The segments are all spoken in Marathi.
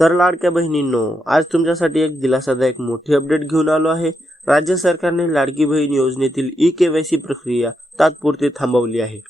तर लाडक्या बहिणींनो आज तुमच्यासाठी एक दिलासादायक मोठी अपडेट घेऊन आलो आहे. राज्य सरकारने लाडकी बहीण योजनेतील ई केवायसी प्रक्रिया तात्पुरती थांबवली आहे.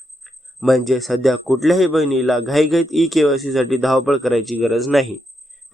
म्हणजे सध्या कुठल्याही बहिणीला घाईघाईत ई केवायसी साठी धावपळ करायची गरज नाही.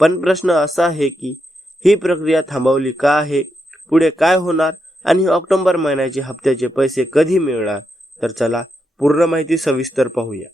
पण प्रश्न असा आहे की ही प्रक्रिया थांबवली का आहे? पुढे काय होणार? आणि ऑक्टोबर महिन्याचे हप्त्याचे पैसे कधी मिळणार? तर चला पूर्ण माहिती सविस्तर पाहूया.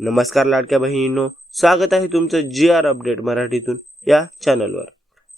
नमस्कार लाडक्या बहिणींनो स्वागत आहे तुमचं जी आर अपडेट मराठीतून या चॅनलवर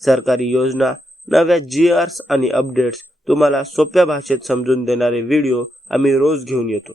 सरकारी योजना नव्या जी आर्स आणि अपडेट्स तुम्हाला सोप्या भाषेत समजून देणारे व्हिडिओ आम्ही रोज घेऊन येतो.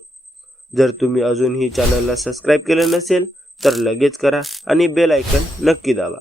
जर तुम्ही अजूनही चॅनलला सबस्क्राईब केलं नसेल तर लगेच करा आणि बेल ऐकन नक्की दाबा.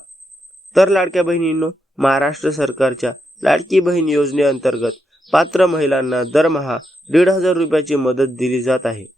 तर लाडक्या बहिणींनो महाराष्ट्र सरकारच्या लाडकी बहीण योजनेअंतर्गत पात्र महिलांना दरमहा दीड हजार रुपयाची मदत दिली जात आहे.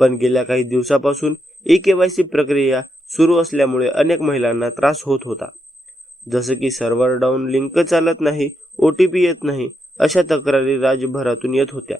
पण गेल्या काही दिवसापासून ई केवायसी प्रक्रिया सुरू असल्यामुळे अनेक महिलांना त्रास होत होता. जसं की सर्व्हर डाऊन लिंक चालत नाही ओ टी पी येत नाही अशा तक्रारी राज्यभरातून येत होत्या.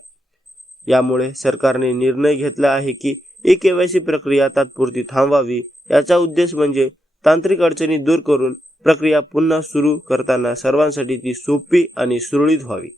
यामुळे सरकारने निर्णय घेतला आहे की ई केवायसी प्रक्रिया तात्पुरती थांबवावी याचा उद्देश म्हणजे तांत्रिक अडचणी दूर करून प्रक्रिया पुन्हा सुरू करताना सर्वांसाठी ती सोपी आणि सुरळीत व्हावी.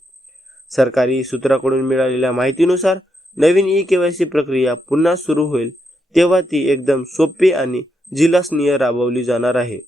सरकारी सूत्राकडून मिळालेल्या माहितीनुसार नवीन ई केवायसी प्रक्रिया पुन्हा सुरू होईल तेव्हा ती एकदम सोपी आणि जिलासनीय राबवली जाणार आहे.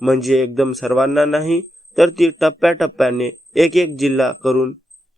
म्हणजे एकदम सर्वांना नाही तर ती टप्प्याटप्प्याने एक एक जिल्हा करून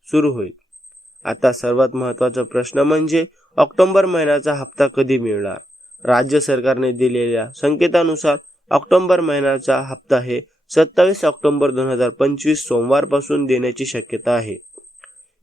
सुरू होईल. आता सर्वात महत्त्वाचा प्रश्न म्हणजे ऑक्टोबर महिन्याचा हप्ता कधी मिळणार? राज्य सरकारने दिलेल्या संकेतानुसार ऑक्टोबर महिन्याचा हप्ता हे सत्तावीस ऑक्टोबर दोन हजार पंचवीस सोमवारपासून देण्याची शक्यता आहे.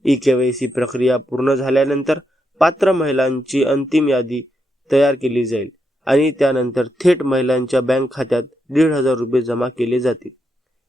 ई केवायसी प्रक्रिया पूर्ण झाल्यानंतर पात्र महिलांची अंतिम यादी तयार केली जाईल आणि त्यानंतर थेट महिलांच्या बँक खात्यात दीड हजार रुपये जमा केले जातील.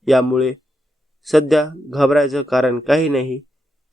यामुळे सध्या घाबरायचं कारण काही नाही.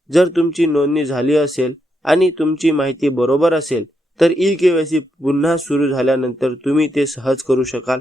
जर तुमची नोंदणी झाली असेल आणि तुमची माहिती बरोबर असेल तर ई के वाय सी पुन्हा सुरू झाल्यानंतर तुम्ही ते सहज करू शकाल.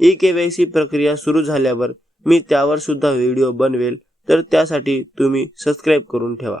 ई के वाय सी प्रक्रिया सुरू झाल्यावर मी त्यावर सुद्धा व्हिडिओ बनवेल तर त्यासाठी तुम्ही सबस्क्राईब करून ठेवा.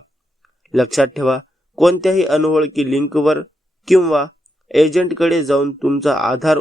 लक्षात ठेवा कोणत्याही अनोळखी लिंकवर किंवा एजंटकडे जाऊन तुमचा आधार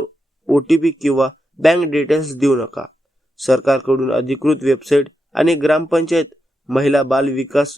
ओ टी पी किंवा बँक डिटेल्स देऊ नका. सरकारकडून अधिकृत वेबसाईट आणि ग्रामपंचायत महिला बाल विकास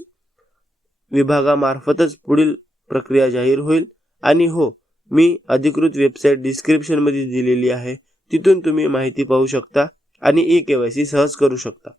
विभागामार्फतच पुढील प्रक्रिया जाहीर होईल. आणि हो मी अधिकृत वेबसाईट डिस्क्रिप्शनमध्ये दिलेली आहे तिथून तुम्ही माहिती पाहू शकता आणि ई के वाय सी सहज करू शकता.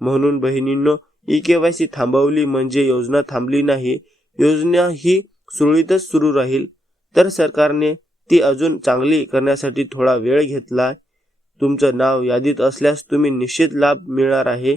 म्हणून बहिणींनो ई के वाय सी थांबवली म्हणजे योजना थांबली नाही. योजना ही सुरळीतच सुरू राहील. तर सरकारने ती अजून चांगली करण्यासाठी थोडा वेळ घेतला तुमचं नाव यादीत असल्यास तुम्ही निश्चित लाभ मिळणार आहे.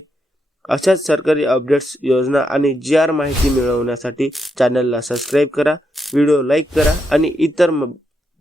अशाच सरकारी अपडेट्स योजना आणि जी आर माहिती मिळवण्यासाठी चॅनलला सबस्क्राईब करा व्हिडिओ लाईक करा आणि इतर म-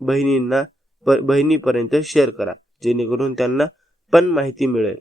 बहिणींना प- बहिणीपर्यंत शेअर करा जेणेकरून त्यांना पण माहिती मिळेल.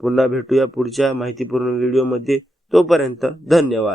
पुन्हा भेटूया पुढच्या माहितीपूर्ण व्हिडिओमध्ये तोपर्यंत धन्यवाद.